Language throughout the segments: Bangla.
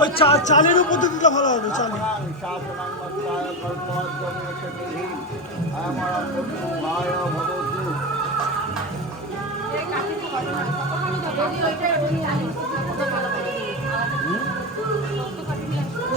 ওই চা চালের উপর দিয়ে ভালো হবে চালে।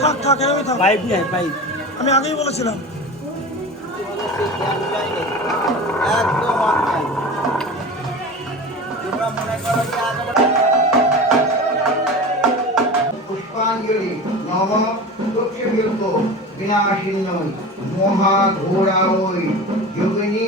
থাক থাক এভাবে থাক। পাইপ নেই পাইপ। আমি আগেই বলেছিলাম। একদম তোমরা মনে করো দক্ষিণযুক্ত বিনাশিন্নই মহাঘোরা ওই যোগিনী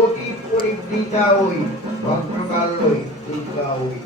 অতীত পরিবৃতা ওই ভদ্রকালই দুর্গা ওই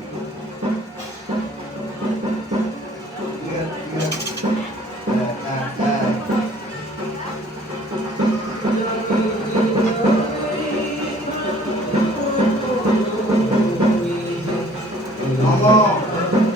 নম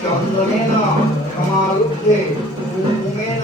চন্দনেন সমারুদ্ধে কুঙ্কুমেন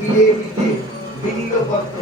পিলে পিতে বিনীলপত্র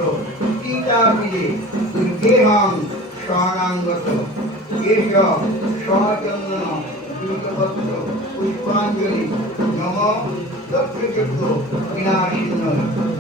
টিকা পিলে দুর্গেহং শরণাঙ্গত এষ সচন্দন বিনীলপত্র পুষ্পাঞ্জলি, নম দক্ষযজ্ঞ বিনাশিন্ন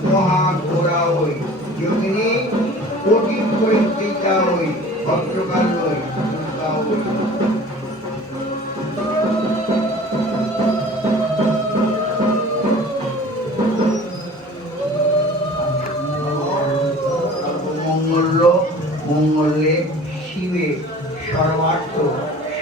মহাঘোরা ওই যোগিনী কোটি পরিত্রিতা ওই ভদ্রকাল ওই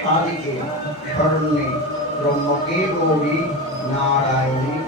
ताल के ब्रह्म के गोवी नारायणी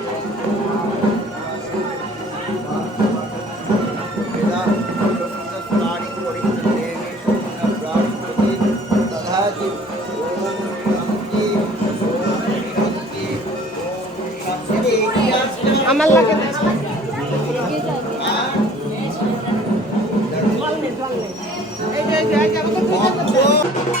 এই যে এই যে, এই যে আমাকে দুইটা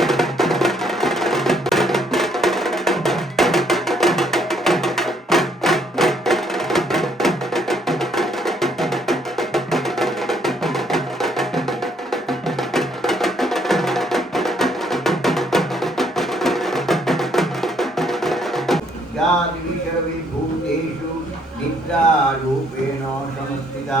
विभूतेषु निद्रारूपेण संस्थिता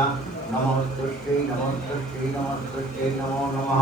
नमस्तुष्टै नमस्तुष्टै नमस्तुष्टै नमो नमः।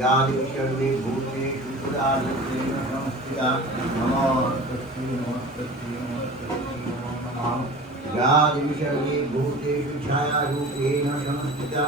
यादिषर्विभूतेषु सुरारूपेण संस्थिता नमस्तुष्टै नमस्तुष्टै नमस्तुष्टै नमो नमः। यादिविषये भूतेषु छायारूपेण संस्थिता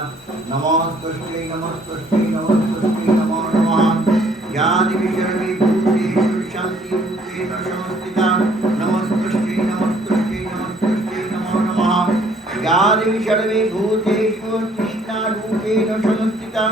नमोस्तुष्टै नमस्तुष्टै नमस्तुष्टै नमो नमः। यादिविषये দেবী শরণে ভূতেশ্বর কৃষ্ণা রূপেণ সংস্থিতা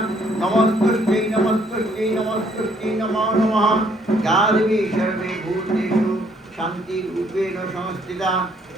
নমস্তুষ্টে নমস্তুষ্টে নমস্তুষ্টে নমো নমঃ। যা দেবী সর্বে ভূতেষু শান্তি রূপেণ সংস্থিতা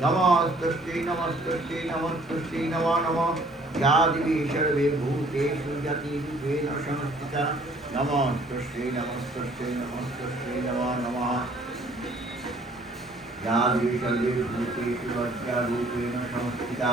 নমস্তুষ্টে নমস্তুষ্টে নমস্তুষ্টে নমো নমঃ। যা দেবী সর্বে ভূতেষু, জাতি রূপেণ সংস্থিতা নমস্তুষ্টে নমস্তুষ্টে নমস্তুষ্টে নমো নমঃ। वज्रारूपेण संस्थिता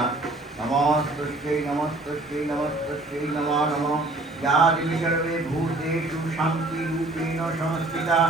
नमस्तस्यै नमस्तस्यै नमस्तस्यै नमो नमः यादि सर्वे भूतेषु शान्तिरूपेण संस्थिता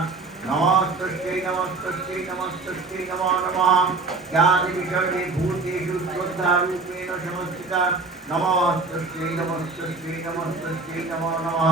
नमस्तस्यै नमस्तस्यै नमस्तस्यै नमो नमः यादि सर्वे भूतेषु श्रद्धारूपेण संस्थिता नमस्तस्यै नमस्तस्यै नमस्तस्यै नमो नमः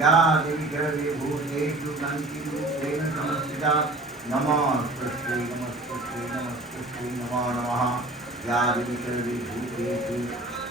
यादि सर्वे भूतेषु शान्तिरूपेण संस्थिता नमस्तस्यै नमस्तस्यै नमस्तस्यै नमो नमः यादि सर्वे भूतेषु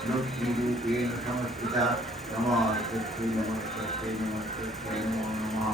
लक्ष्मीरूपेण संस्थिता नमस्तस्यै नमस्तस्यै नमस्तस्यै नमो नमः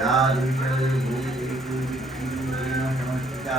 यादि सर्वे भूतेषु विष्णुरूपेण संस्थिता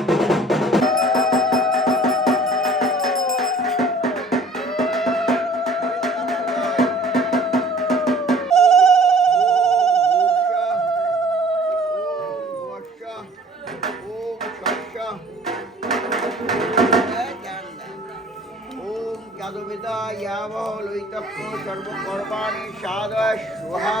যাদবেদা ইয়াব লৈতপ্য সর্বকর্মাণি সাদয় সোহা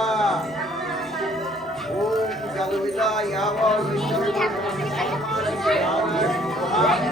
ওম যাদবেদা ইয়াব লৈতপ্য সর্বকর্মাণি সাদয় সোহা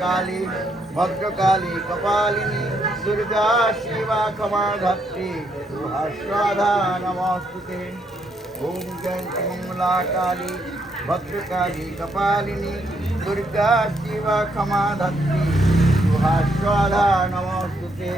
কালী, ভদ্রকালী, কপালিনী, দুর্গা, শিবা, ক্ষমা, ধাত্রী সুহাস্বাধা নমস্তুতে। ওম জয়ন্তী মঙ্গলা কালী ভদ্রকালী, কপালিনী, দুর্গা, শিবা, ক্ষমা, ধাত্রী সুহাস্বাধা নমস্তুতে।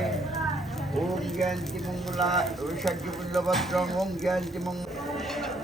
ওম জয়ন্তী মঙ্গলা ঐশ্বর্য বিল্লবত্রম ওম জয়ন্তী মঙ্গলা।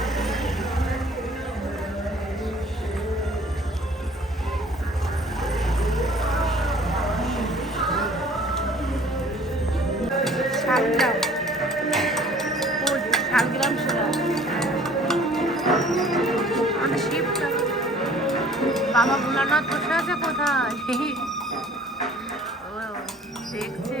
দেখছে।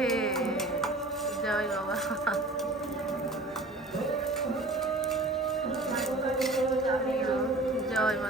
জয় বাবা। জয় মা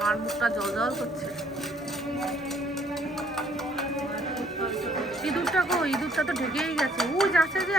মার মুখটা জল জল করছে। ইঁদুরটা কো ইঁদুরটা তো ঢেকেই গেছে। ও যাচ্ছে যে